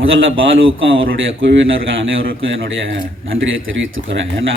முதல்ல பாலுவுக்கும் அவருடைய குழுவினர்கள் அனைவருக்கும் என்னுடைய நன்றியை தெரிவித்துக்கிறேன். ஏன்னா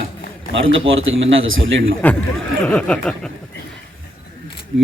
மறந்து போகிறதுக்கு முன்ன அதை சொல்லிடணும்.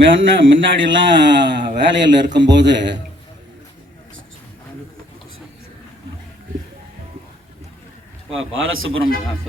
முன்ன முன்னாடிலாம் வேலையில் இருக்கும்போது பாலசுப்ரமணியம்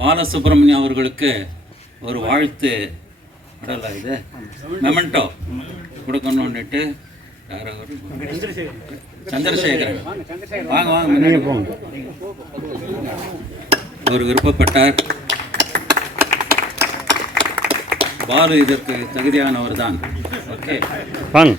பாலசுப்ரமணியம் அவர்களுக்கு ஒரு வாழ்த்து இது? மெமெண்டோ கொடுக்கணுன்னுட்டு சந்திரசேகரன். வாங்க வாங்க போங்க. அவர் விருப்பப்பட்டார். பாலு இதற்கு தகுதியானவர் தான் ஓகே. வாங்க.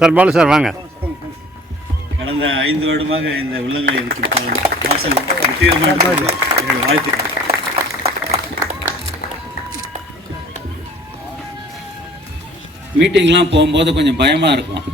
சார் பாலு சார் வாங்க. கடந்த ஐந்து வருடமாக இந்த உள்ளங்களை இருக்கின்ற வாசல் என்னோட வாழ்த்துக்கள். மீட்டிங்லாம் போகும்போது கொஞ்சம் பயமாக இருக்கும்.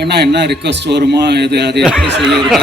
ஏன்னா என்ன ரிக்வஸ்ட் வருமோ இது அது எப்படி செய்யறது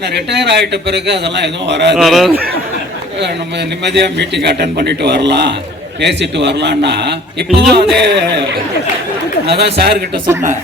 நான் ரிட்டையர் ஆகிட்ட பிறகு அதெல்லாம் எதுவும் வராது. நம்ம நிம்மதியாக மீட்டிங் அட்டன் பண்ணிட்டு வரலாம் பேசிட்டு வரலான்னா இப்போவும் அதே அதான் சார்கிட்ட சொன்னேன்.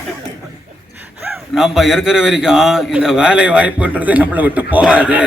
நம்ம இருக்கிற வரைக்கும் இந்த வேலை வாய்ப்புன்றது நம்மளை விட்டு போகாது.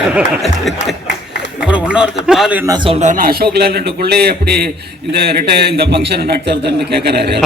அப்புறம் இன்னொருத்தர் பால் என்ன சொல்கிறாருன்னா அசோக் லேலண்டுக்குள்ளே எப்படி இந்த ரிட்டையர் இந்த ஃபங்க்ஷனை நடத்துறதுன்னு கேட்குறாரு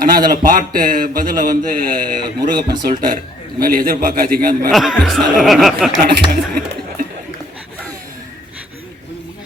ஆனால் அதில் பாட்டு பதிலை வந்து முருகப்பன் சொல்லிட்டார். இந்த மாதிரி எதிர்பார்க்காதீங்க அந்த மாதிரி பெருசாக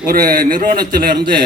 ஒரு நிறுவனத்திலேருந்து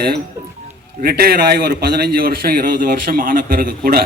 ரிட்டையர் ஆகி ஒரு பதினஞ்சு வருஷம் இருபது வருஷம் ஆன பிறகு கூட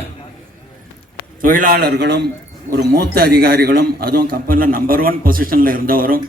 தொழிலாளர்களும் ஒரு மூத்த அதிகாரிகளும் அதுவும் கம்பெனியில் நம்பர் ஒன் பொசிஷனில் இருந்தவரும்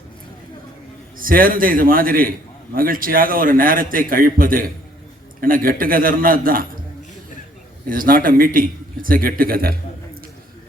சேர்ந்து இது மாதிரி மகிழ்ச்சியாக ஒரு நேரத்தை கழிப்பது. ஏன்னா கெட் டுகெதர்னா அதுதான். It's not a meeting it's a get together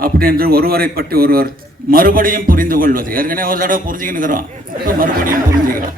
அப்படி என்று ஒருவரை பற்றி ஒருவர் மறுபடியும் புரிந்து கொள்வது. ஏற்கனவே ஒரு தடவை புரிஞ்சுக்கினுக்கிறோம் இப்போ மறுபடியும் புரிஞ்சுக்கிறோம்.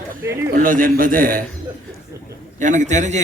கொள்வது என்பது எனக்கு தெரிஞ்சு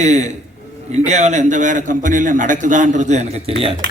இந்தியாவில் எந்த வேறு கம்பெனிலையும் நடக்குதான்றது எனக்கு தெரியாது.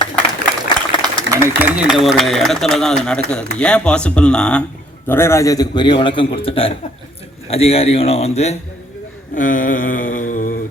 எனக்கு தெரிஞ்சு இந்த ஒரு இடத்துல தான் அது நடக்குது. அது ஏன் பாசிபிள்னா துரைராஜத்துக்கு பெரிய வழக்கம் கொடுத்துட்டாரு. அதிகாரிகளும் வந்து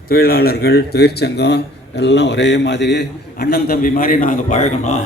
தொழிலாளர்கள் தொழிற்சங்கம் எல்லாம் ஒரே மாதிரி அண்ணன் தம்பி மாதிரி நாங்கள் பழகணும்.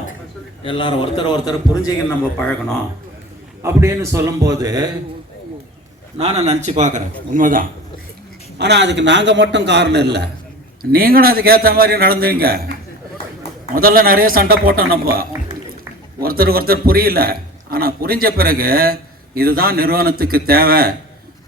எல்லாரும் ஒருத்தர் ஒருத்தர் புரிஞ்சுக்கின்னு நம்ம பழகணும். அப்படின்னு சொல்லும்போது நானும் நினச்சி பார்க்குறேன். உண்மைதான். ஆனால் அதுக்கு நாங்கள் மட்டும் காரணம் இல்லை. நீங்களும் அதுக்கேற்ற மாதிரி நடந்துவீங்க முதல்ல நிறைய சண்டை போட்டோம் நம்ம. ஒருத்தர் ஒருத்தர் புரியல. ஆனால் புரிஞ்ச பிறகு இதுதான் நிறுவனத்துக்கு தேவை.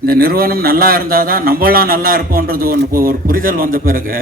இந்த நிறுவனம் நல்லா இருந்தால் தான் நம்மளாம் நல்லா இருப்போன்றது ஒன்று ஒரு புரிதல் வந்த பிறகு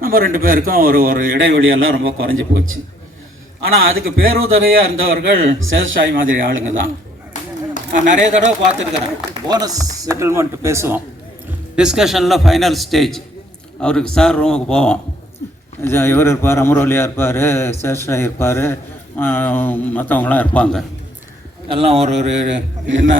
நம்ம ரெண்டு பேருக்கும் ஒரு ஒரு இடைவெளியெல்லாம் ரொம்ப குறைஞ்சி போச்சு. ஆனால் அதுக்கு பேருதவியாக இருந்தவர்கள் சேஷாய் மாதிரி ஆளுங்க தான். நான் நிறைய தடவை பார்த்துருக்குறேன். போனஸ் செட்டில்மெண்ட் பேசுவோம். டிஸ்கஷனில் ஃபைனல் ஸ்டேஜ் அவருக்கு சார் ரூமுக்கு போவோம். இவர் இருப்பார் அமரோலியா இருப்பார் சேஷாய் இருப்பார் மற்றவங்களாம் இருப்பாங்க. எல்லாம் ஒரு ஒரு என்ன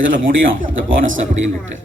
இதில் முடியும் இந்த போனஸ் அப்படின்னுட்டு.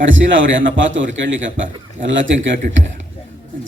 கடைசியில் அவர் என்னை பார்த்து ஒரு கேள்வி கேட்பார். எல்லாத்தையும் கேட்டுட்டு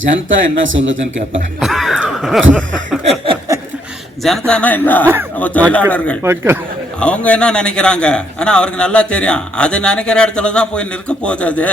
ஜனதா என்ன சொல்லுதுன்னு கேட்பார். ஜனதானா என்ன? நம்ம தொழிலாளர்கள். அவங்க என்ன நினைக்கிறாங்க? ஆனால் அவருக்கு நல்லா தெரியும். அது நினைக்கிற இடத்துல தான் போய் நிற்க போகுது அது.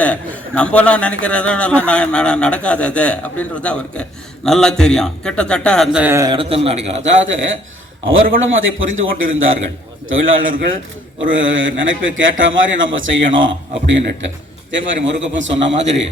நம்மலாம் நினைக்கிறதெல்லாம் நடக்காது அது அப்படின்றது அவருக்கு நல்லா தெரியும். கிட்டத்தட்ட அந்த இடத்துல நடக்கும் அதாவது அவர்களும் அதை புரிந்து கொண்டிருந்தார்கள். தொழிலாளர்கள் ஒரு நினைப்பை கேட்ட மாதிரி நம்ம செய்யணும் அப்படின்னுட்டு. அதே மாதிரி முருகப்பன் சொன்ன மாதிரி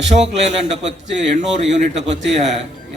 அசோக் லேலண்டை பற்றி எண்ணூறு யூனிட்டை பற்றி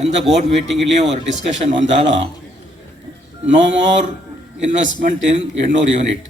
எந்த போர்டு மீட்டிங்லேயும் ஒரு டிஸ்கஷன் வந்தாலும் நோ மோர் இன்வெஸ்ட்மெண்ட் இன் எண்ணூறு யூனிட்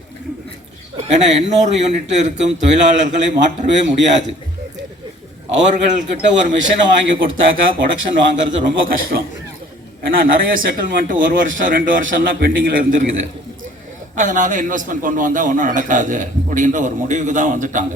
ஏன்னா எண்ணூறு யூனிட் இருக்கும் தொழிலாளர்களை மாற்றவே முடியாது. அவர்கள்கிட்ட ஒரு மிஷினை வாங்கி கொடுத்தாக்கா ப்ரொடக்ஷன் வாங்குறது ரொம்ப கஷ்டம். ஏன்னா நிறைய செட்டில்மெண்ட்டு ஒரு வருஷம் ரெண்டு வருஷம்லாம் பெண்டிங்கில் இருந்திருக்குது. அதனால் இன்வெஸ்ட்மெண்ட் கொண்டு வந்தால் ஒன்றும் நடக்காது அப்படின்ற ஒரு முடிவுக்கு தான் வந்துட்டாங்க.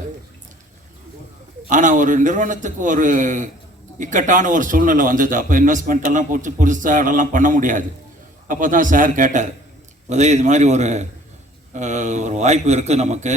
ஆனால் ஒரு நிறுவனத்துக்கு ஒரு இக்கட்டான ஒரு சூழ்நிலை வந்தது. அப்போ இன்வெஸ்ட்மெண்ட் எல்லாம் போட்டு புதுசாக அதெல்லாம் பண்ண முடியாது. அப்போ தான் சார் கேட்டார் உதவி இது மாதிரி ஒரு ஒரு வாய்ப்பு இருக்குது நமக்கு.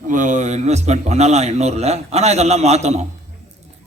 நம்ம இன்வெஸ்ட்மெண்ட் பண்ணலாம் எண்ணூரில் ஆனால் இதெல்லாம் மாற்றணும்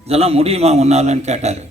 இதெல்லாம் முடியுமா முன்னாலன்னு கேட்டார்.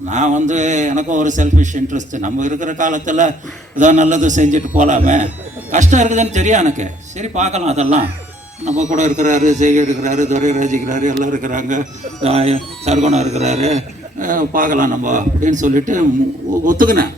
நான் வந்து எனக்கும் ஒரு செல்ஃபிஷ் இன்ட்ரெஸ்ட்டு நம்ம இருக்கிற காலத்தில் ஏதோ நல்லது செஞ்சுட்டு போகலாமே கஷ்டம் இருக்குதுன்னு தெரியும் எனக்கு. சரி பார்க்கலாம் அதெல்லாம். நம்ம கூட இருக்கிறாரு செய்ய இருக்கிறாரு துரைராஜ் இருக்கிறாரு எல்லாம் இருக்கிறாங்க. ஆஹ் இருக்கிறாரு. பார்க்கலாம் நம்ம அப்படின்னு சொல்லிட்டு ஒத்துக்கினேன்.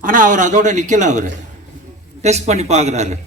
ஆனால் அவர் அதோட நிற்கல அவர். டெஸ்ட் பண்ணி பார்க்குறாரு.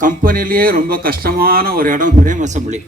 கம்பெனிலேயே ரொம்ப கஷ்டமான ஒரு இடம் பிரேம் அசம்பிளி.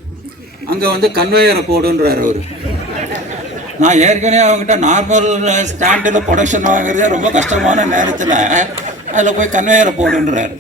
அங்கே வந்து கன்வேயரை போடுன்றார் அவர். நான் ஏற்கனவே அவங்ககிட்ட நார்மல் ஸ்டாண்டில் ப்ரொடக்ஷன் வாங்குறதே ரொம்ப கஷ்டமான நேரத்தில் அதில் போய் கன்வேயரை போடுன்றார்.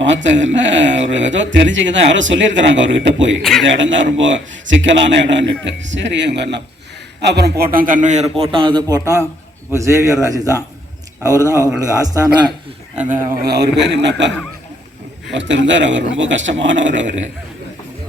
பார்த்ததுன்னா ஒரு ஏதோ தெரிஞ்சுக்க தான் யாரோ சொல்லியிருக்கிறாங்க அவர்கிட்ட போய். இந்த இடம் தான் ரொம்ப சிக்கலான இடம்னுட்டு. சரி இவங்க என்ன? அப்புறம் போட்டோம் கன்வேயரை போட்டோம் அது போட்டோம். இப்போ சேவியர் ராஜ் தான். அவர் தான் அவங்களுக்கு ஆஸ்தான. அந்த அவர் பேர் என்னப்பா? ஒருத்தர் இருந்தார். அவர் ரொம்ப கஷ்டமானவர் அவர்.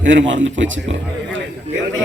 பேர் மறந்து போச்சு இப்போ.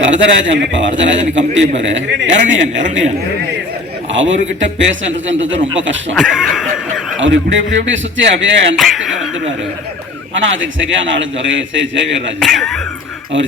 வரதராஜன்ப்பா வரதராஜன் கமிட்டி பாரு. இரணியன் இரணியன் அவர்கிட்ட பேசுன்றதுன்றது ரொம்ப கஷ்டம். அவர் இப்படி இப்படி இப்படி சுற்றி அப்படியே அந்த இடத்துக்கு வந்துடுவார். ஆனால் அதுக்கு சரியான ஆளு துறை சே சேவியர் ராஜ் தான். அவர்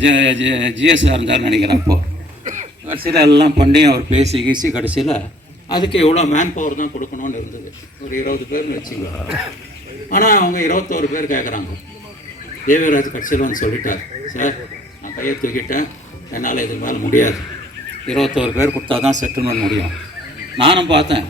ஜிஎஸ்ஆர் இருந்தார் நினைக்கிறேன் அப்போது கடைசியில் எல்லாம் பண்ணி அவர் பேசி கீசி கடைசியில் அதுக்கு எவ்வளோ மேன் பவர் தான் கொடுக்கணும்னு இருந்தது. ஒரு இருபது பேர்னு வச்சுக்கலாம் ஆனால் அவங்க இருபத்தோரு பேர் கேட்குறாங்க தேவியராஜ் கட்சியில் வந்து சொல்லிட்டார் சார் நான் கையை தூக்கிட்டேன். என்னால் இதுக்கு மேலே முடியாது. இருபத்தோரு பேர் கொடுத்தா தான் செட்டில்மெண்ட் முடியும். நானும் பார்த்தேன்.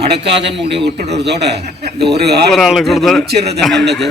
நடக்காதுன்னு முடிவு விட்டுடுறதோட இந்த ஒரு ஆள் முடிச்சிடுறது நல்லது.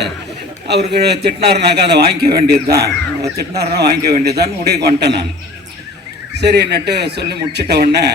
அவருக்கு திட்டினாருனாக்கா அதை வாங்கிக்க வேண்டியது தான் திட்டினாருனா வாங்கிக்க வேண்டியதுதான் முடிவுக்கு வந்துட்டேன் நான். சரி நட்டு சொல்லி முடிச்சிட்ட உடனே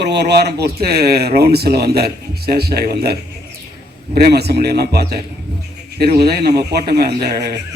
ஒரு ஒரு வாரம் பொறுத்து ரவுண்ட்ஸில் வந்தார். சேஷாய் வந்தார். பிரேம் அசம்பிளியெல்லாம் பார்த்தார். சரி உதய் நம்ம போட்டோமே அந்த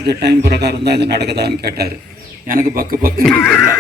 இது டைம் பிரகாரம் தான் இது நடக்குதான்னு கேட்டார். எனக்கு பக்கு பக்குன்னு தெரியல.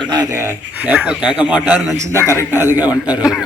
ஏன்னா அதை கேட்க கேட்க மாட்டாருன்னு நினச்சிருந்தா கரெக்டாக அதுக்காக வந்துட்டார் அவர்.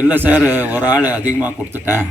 இல்லை சார் ஒரு ஆள் அதிகமாக கொடுத்துட்டேன்.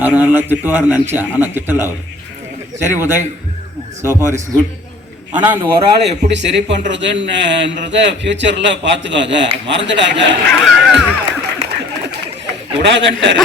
அவர் நல்லா திட்டுவார்னு நினச்சேன் ஆனால் திட்டலை அவர். சரி உதய் சோஃபார் இஸ் குட் ஆனால் அந்த ஒரு ஆளை எப்படி சரி பண்ணுறதுன்றத ஃப்யூச்சரில் பார்த்துக்காத மறந்துடாத. விடாதன்ட்டாரு.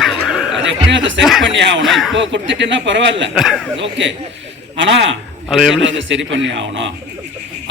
அது எப்படியும் அதை சரி பண்ணி ஆகணும். இப்போ கொடுத்துட்டேன்னா பரவாயில்ல. ஓகே ஆனால் அதை அதை சரி பண்ணி ஆகணும்.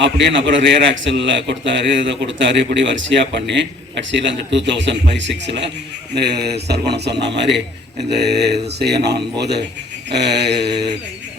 அப்படின்னு அப்புறம் ரேர் ஆக்சலில் கொடுத்தாரு இதை கொடுத்தாரு இப்படி வரிசையாக பண்ணி கடைசியில் இந்த டூ தௌசண்ட் ஃபைவ் சிக்ஸில் இந்த சர்வணம் சொன்ன மாதிரி இந்த இது செய்யணும் போது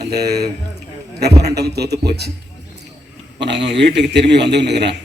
அந்த ரெஃபரண்டம் தோற்று போச்சு. இப்போ நாங்கள் வீட்டுக்கு திரும்பி வந்துன்னுக்குறேன்.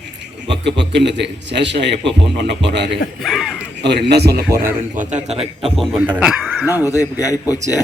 பக்கு பக்குன்னுது. சேஷா எப்போ ஃபோன் பண்ண போகிறாரு அவர் என்ன சொல்ல போகிறாருன்னு பார்த்தா கரெக்டாக ஃபோன் பண்ணுறாரு என்ன உதவி இப்படி ஆகி போச்சே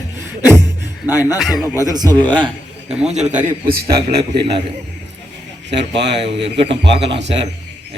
நான் என்ன சொல்ல பதில் சொல்லுவேன்? என் மூஞ்சல் கறியை பூசிட்டாங்களே அப்படின்னாரு. சார் பா இருக்கட்டும் பார்க்கலாம் சார்.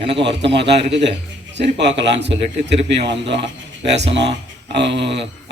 எனக்கும் வருத்தமாக தான் இருக்குது. சரி பார்க்கலான்னு சொல்லிட்டு திருப்பியும் வந்தோம். பேசணும். அவங்க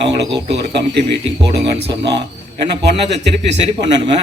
அவங்கள கூப்பிட்டு ஒரு கமிட்டி மீட்டிங் போடுங்கன்னு சொன்னோம். என்ன பண்ணதை திருப்பி சரி பண்ணணுமே?